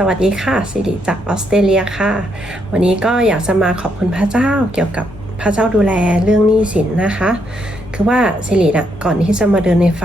สวัสดีค่ะสิริจากออสเตรเลียค่ะ วันนี้ก็อยากจะมาขอบคุณพระเจ้าเกี่ยวกับพระเจ้าดูแลเรื่องหนี้สินนะคะ คือว่าสิรินะก่อนที่จะมาเดินในไฟ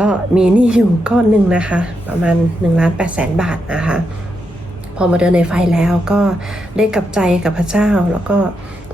ก็มีหนี้อยู่ก้อนหนึ่งนะคะ ประมาณ1ล้าน8แสนบาทนะคะ พอมาเดินในไฟแล้วก็ได้กลับใจกับพระเจ้าแล้วก็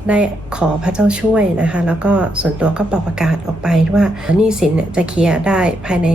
ได้ขอพระเจ้าช่วยนะคะ แล้วก็ส่วนตัวก็ประกาศออกไปว่าหนี้สินเนี่ยจะเคลียร์ได้ภายใน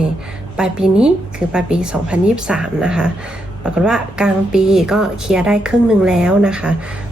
ปลายปีนี้คือปลายปี 2023 นะคะ ปรากฏว่ากลางปีก็เคลียร์ได้ครึ่งหนึ่งแล้วนะคะ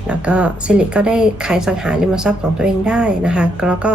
แล้วก็สิริก็ได้ขายสังหาริมทรัพย์ของตัวเองได้นะคะ แล้วก็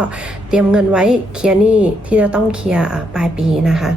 เตรียมเงินไว้เคลียร์หนี้ที่จะต้องเคลียร์ปลายปีนะคะ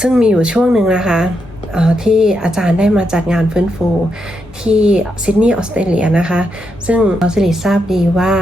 ซึ่งมีอยู่ช่วงหนึ่งนะคะที่อาจารย์ได้มาจัดงานฟื้นฟูที่ซิดนีย์ออสเตรเลียนะคะ ซึ่งออสเตรเลียทราบดีว่า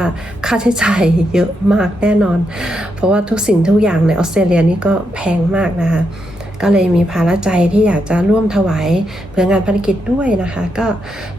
ค่าใช้จ่ายเยอะมากแน่นอน เพราะว่าทุกสิ่งทุกอย่างในออสเตรเลียนี่ก็แพงมากนะคะ ก็เลยมีภาระใจที่อยากจะร่วมถวายเพื่องานภารกิจด้วยนะคะ ก็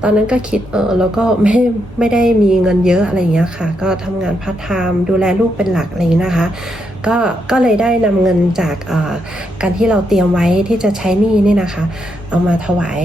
ตอนนั้นก็คิดเออแล้วก็ไม่ไม่ได้มีเงินเยอะอะไรอย่างเงี้ยค่ะ ก็ทำงานพาร์ทไทม์ดูแลลูกเป็นหลักอะไรอย่างนี้นะคะ ก็ก็เลยได้นำเงินจากการที่เราเตรียมไว้ที่จะใช้หนี้นี่นะคะ เอามาถวาย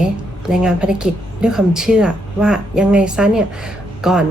ในงานภารกิจด้วยความเชื่อว่ายังไงซะเนี่ยก่อน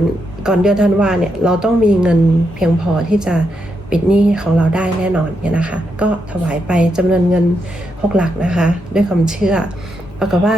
ก่อนเดือนธันวาเนี่ยเราต้องมีเงินเพียงพอที่จะ ปิดหนี้ของเราได้แน่นอนเนี่ยนะคะ ก็ถวายไปจำนวนเงินหกหลักนะคะ ด้วยความเชื่อปรากฏว่า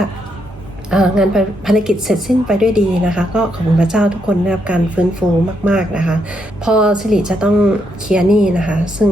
งานภารกิจเสร็จสิ้นไปด้วยดีนะคะ ก็ขอบคุณพระเจ้าทุกคนได้รับการฟื้นฟูมาก ๆนะคะ พอสิริจะต้องเคลียร์หนี้นะคะ ซึ่ง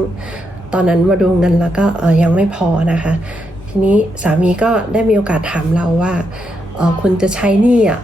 ตอนนั้นมาดูเงินแล้วก็ยังไม่พอนะคะ ทีนี้สามีก็ได้มีโอกาสถามเราว่าคุณจะใช้หนี้อะ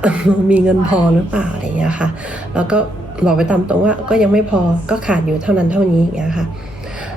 มีเงินพอหรือเปล่าอะไรอย่างเงี้ยค่ะ แล้วก็ บอกไปตามตรงว่าก็ยังไม่พอก็ขาดอยู่เท่านั้นเท่านี้อย่างเงี้ยค่ะ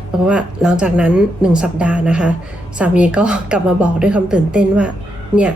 เพราะว่าหลังจากนั้นหนึ่งสัปดาห์นะคะ สามีก็กลับมาบอกด้วยความตื่นเต้นว่า เนี่ย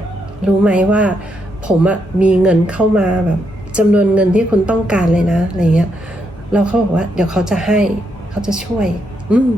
รู้ไหมว่าผมอะมีเงินเข้ามาแบบจำนวนเงินที่คุณต้องการเลยนะอะไรเงี้ย เราเขาบอกว่าเดี๋ยวเขาจะให้เขาจะช่วย อืม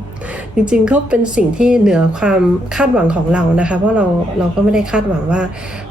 จริงๆเขาเป็นสิ่งที่เหนือความคาดหวังของเรานะคะ เพราะเราเราก็ไม่ได้คาดหวังว่า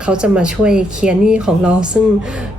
เขาจะมาช่วยเคลียร์หนี้ของเราซึ่ง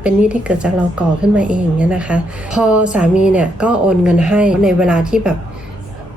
เป็นหนี้ที่เกิดจากเราก่อขึ้นมาเองเนี่ยนะคะ พอสามีเนี่ยก็โอนเงินให้ในเวลาที่แบบ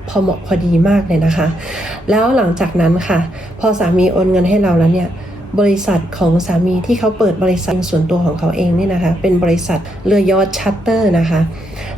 พอเหมาะพอดีมากเลยนะคะ แล้วหลังจากนั้นค่ะ พอสามีโอนเงินให้เราแล้วเนี่ย บริษัทของสามีที่เขาเปิดบริษัทส่วนตัวของเขาเองเนี่ยนะคะ เป็นบริษัทเรือยอชต์ชัตเตอร์นะคะ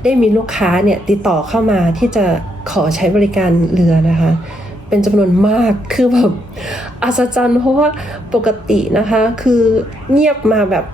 ได้มีลูกค้าเนี่ยติดต่อเข้ามาที่จะขอใช้บริการเรือนะคะ เป็นจำนวนมากคือแบบอัศจรรย์เพราะว่าปกตินะคะคือเงียบมาแบบ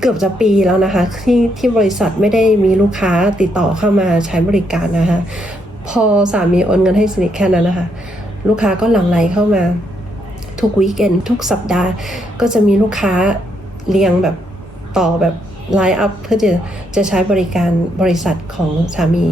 เกือบจะปีแล้วนะคะที่ที่บริษัทไม่ได้มีลูกค้าติดต่อเข้ามาใช้บริการนะคะ พอสามีโอนเงินให้สนิทแค่นั้นนะคะ ลูกค้าก็หลั่งไหลเข้ามา ทุกวีคเอนทุกสัปดาห์ ก็จะมีลูกค้าเรียงแบบต่อแบบไลน์อัพเพื่อจะจะใช้บริการบริษัทของสามี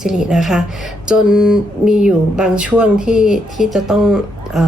สิรินะคะ จนมีอยู่บางช่วงที่ที่จะต้องอ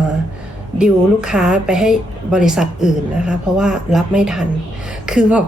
ดิวลูกค้าไปให้บริษัทอื่นนะคะ เพราะว่ารับไม่ทัน คือแบบ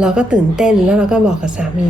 เราก็ตื่นเต้นแล้วเราก็บอกกับสามี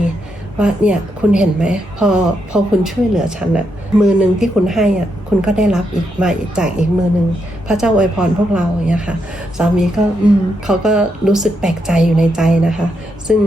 ว่าเนี่ยคุณเห็นไหมพอพอคุณช่วยเหลือฉันอะมือหนึ่งที่คุณให้อะคุณก็ได้รับอีกมาอีกจากอีกมือหนึ่งพระเจ้าอวยพรพวกเราอย่างเงี้ยค่ะสามีก็อืเขาก็รู้สึกแปลกใจอยู่ในใจนะคะ ซึ่ง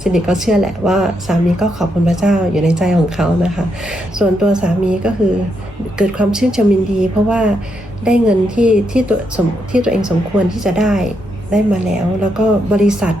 สิริก็เชื่อแหละว่าสามีก็ขอบคุณพระเจ้าอยู่ในใจของเขานะคะ ส่วนตัวสามีก็คือเกิดความชื่นชมินดี เพราะว่าได้เงินที่ที่ตัวสมที่ตัวเองสมควรที่จะได้ ได้มาแล้ว แล้วก็บริษัท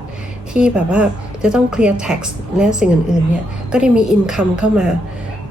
ที่แบบว่าจะต้องเคลียร์ tax และสิ่งอื่นๆเนี่ยก็ได้มีอินคัมเข้ามา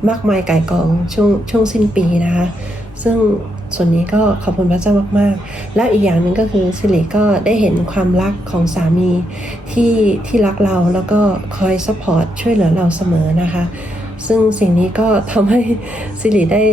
มากมายก่ายกองช่วงช่วงสิ้นปีนะคะ ซึ่งส่วนนี้ก็ขอบคุณพระเจ้ามากๆ แล้วอีกอย่างหนึ่งก็คือสิริก็ได้เห็นความรักของสามีที่ที่รักเราแล้วก็คอยซัพพอร์ตช่วยเหลือเราเสมอนะคะ ซึ่งสิ่งนี้ก็ทำให้สิริได้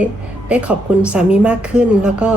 ได้ขอบคุณสามีมากขึ้นแล้วก็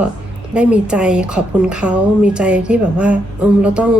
ได้มีใจขอบคุณเขามีใจที่แบบว่าอืมเราต้อง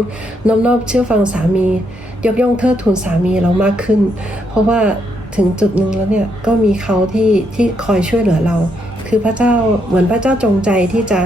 น้อมนอบเชื่อฟังสามี ยกย่องเทิดทูนสามีเรามากขึ้น เพราะว่าถึงจุดหนึ่งแล้วเนี่ยก็มีเขาที่ที่คอยช่วยเหลือเรา คือพระเจ้าเหมือนพระเจ้าจงใจที่จะ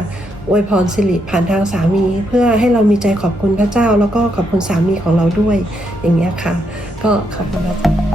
อวยพรสิริผ่านทางสามี เพื่อให้เรามีใจขอบคุณพระเจ้า แล้วก็ขอบคุณสามีของเราด้วย อย่างเงี้ยค่ะ ก็ขอบคุณพระเจ้า